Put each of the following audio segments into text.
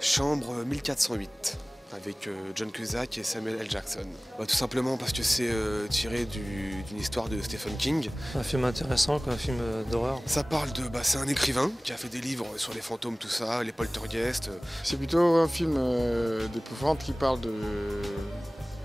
Chambre 1408 avec euh, John Cusack et Samuel L. Jackson. Bah, tout simplement parce que c'est euh, tiré du- d'une histoire de Stephen King. Un film intéressant, quoi, un film euh, d'horreur. Ça parle de. Bah, c'est un écrivain qui a fait des livres sur les fantômes, tout ça, les poltergeists. C'est plutôt un film euh, d'épouvante qui parle de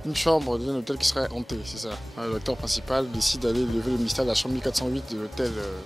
une chambre d'un hôtel qui serait hanté, c'est ça. L'acteur principal décide d'aller lever le mystère de la chambre 1408 de l'hôtel euh,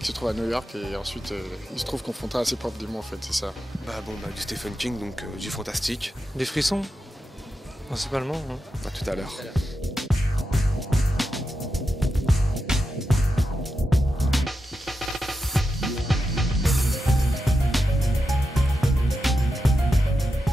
qui se trouve à New York et ensuite euh, il se trouve confronté à ses propres démons en fait, c'est ça. Bah bon, bah, du Stephen King, donc euh, du fantastique. Des frissons, principalement. hein. Pas tout à l'heure.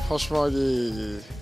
Franchement, il est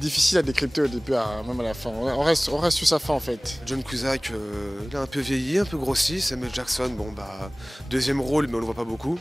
difficile à décrypter au début, à- même à la fin. On reste, on reste sur sa fin en fait. John Cusack, euh, il a un peu vieilli, un peu grossi. Samuel Jackson, bon bah, deuxième rôle, mais on le voit pas beaucoup.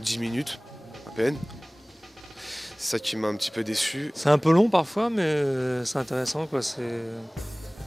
10 minutes, à peine. C'est ça qui m'a un petit peu déçu. C'est un peu long parfois, mais euh, c'est intéressant. Quoi. C'est...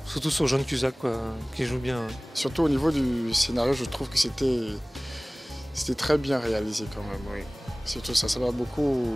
Surtout sur John Cusack, quoi, qui joue bien. Surtout au niveau du scénario, je trouve que c'était c'était très bien réalisé quand même. Oui. Surtout ça, ça m'a beaucoup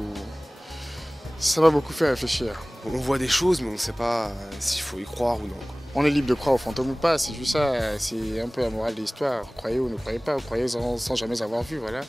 ça m'a beaucoup fait réfléchir. On voit des choses, mais on ne sait pas euh, s'il faut y croire ou non. On est libre de croire aux fantômes ou pas, c'est juste ça, c'est un peu la morale de l'histoire. Croyez ou ne croyez pas, croyez sans, sans jamais avoir vu, voilà.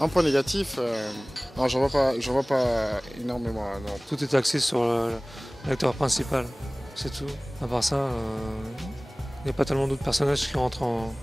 Un point négatif, euh, non, j'en vois pas, j'en vois pas énormément, non. Tout est axé sur l'acteur principal, c'est tout. À part ça, il n'y a pas tellement d'autres personnages qui rentrent en.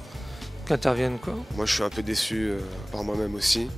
qui interviennent. Quoi. Moi, je suis un peu déçu euh, par moi-même aussi.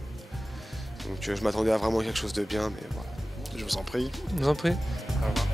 Donc, euh, je m'attendais à vraiment quelque chose de bien, mais voilà. Je vous en prie. Je vous en prie. Au revoir.